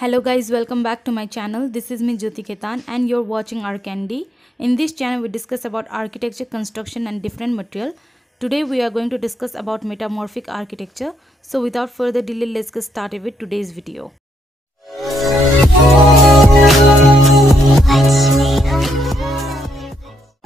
Hello guys, welcome back to my channel. This is me Jyoti Khetan and you're watching Arch Candie. In this channel we discuss about architecture, construction and different material. Today we are going to discuss about metamorphic architecture. So without further delay, let's get started with today's video.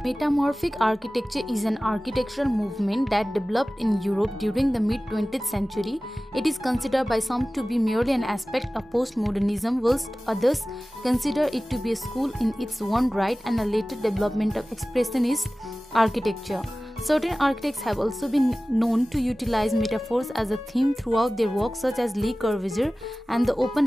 Metamorphic architecture is an architectural movement that developed in Europe during the mid 20th century. It is considered by some to be merely an aspect of postmodernism, whilst others consider it to be a school in its own right and a later development of expressionist architecture. Certain architects have also been known to utilize metaphors as a theme throughout their work, such as Le Corbusier and the open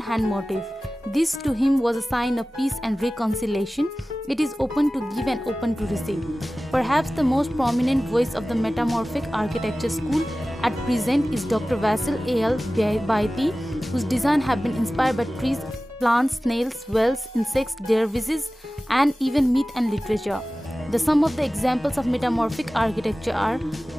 hand motif. This to him was a sign of peace and reconciliation. It is open to give and open to receive. Perhaps the most prominent voice of the metamorphic architecture school at present is Dr. Basil Al Bayati, whose design have been inspired by trees, plants, snails, whales, insects, dervishes, and even myth and literature. The some of the examples of metamorphic architecture are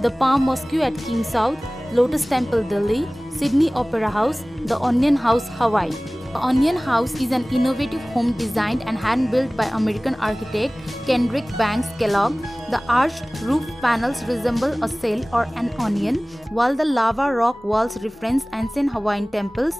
the Palm Mosque at King Saud, Lotus Temple Delhi, Sydney Opera House, the Onion House Hawaii. The Onion House is an innovative home designed and hand-built by American architect Kendrick Banks Kellogg. The arched roof panels resemble a cell or an onion, while the lava rock walls reference ancient Hawaiian temples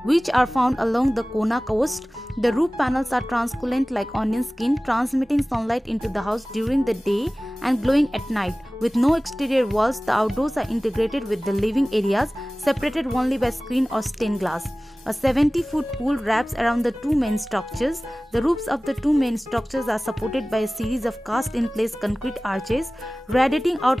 which are found along the Kona coast. The roof panels are translucent like onion skin, transmitting sunlight into the house during the day and glowing at night. With no exterior walls, the outdoors are integrated with the living areas, separated only by screen or stained glass. A 70 foot pool wraps around the two main structures. The roofs of the two main structures are supported by a series of cast in place concrete arches radiating out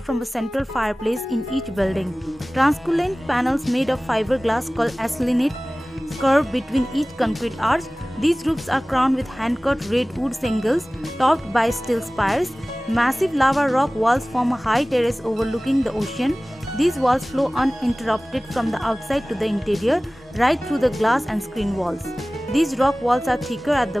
from a central fireplace in each building. Translucent panels made of fiberglass called Alsynite curve between each concrete arch. These roofs are crowned with hand-cut red wood shingles topped by steel spires. Massive lava rock walls form a high terrace overlooking the ocean. These walls flow uninterrupted from the outside to the interior, right through the glass and screen walls. These rock walls are thicker at the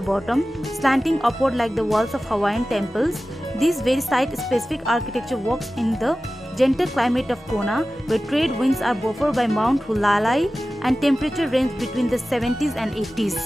bottom, slanting upward like the walls of Hawaiian temples. These very site-specific architecture works in the gentle climate of Kona, where trade winds are buffered by Mount Hualalai and temperature range between the 70s and 80s.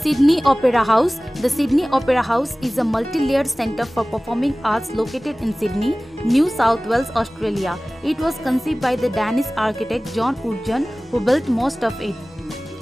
Sydney Opera House The Sydney Opera House is a multi-layered centre for performing arts located in Sydney, New South Wales, Australia. It was conceived by the Danish architect Jørn Utzon who built most of it.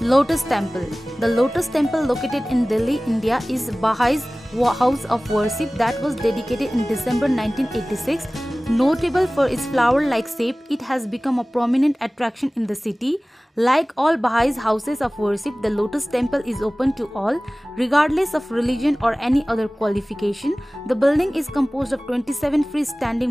Lotus Temple The Lotus Temple located in Delhi, India is Baha'is house of worship that was dedicated in December 1986 Notable for its flower-like shape, it has become a prominent attraction in the city. Like all Baha'is houses of worship, the Lotus Temple is open to all, regardless of religion or any other qualification. The building is composed of 27 freestanding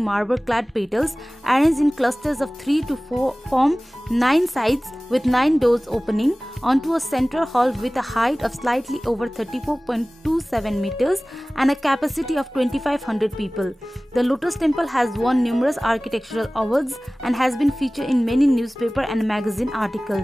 marble-clad petals arranged in clusters of 3 to 4 form 9 sides with 9 doors opening onto a central hall with a height of slightly over 34.27 meters and a capacity of 2500 people. The Lotus Temple has won numerous architectural awards and has been featured in many newspaper and magazine articles.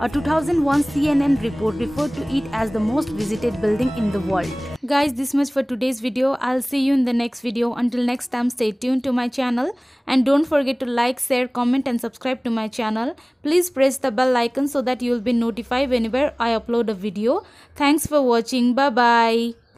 A 2001 CNN report referred to it as the most visited building in the world. Guys, this much for today's video. I'll see you in the next video. Until next time, stay tuned to my channel and don't forget to like, share, comment and subscribe to my channel. Please press the bell icon so that you will be notified whenever I upload a video. Thanks for watching. Bye-bye.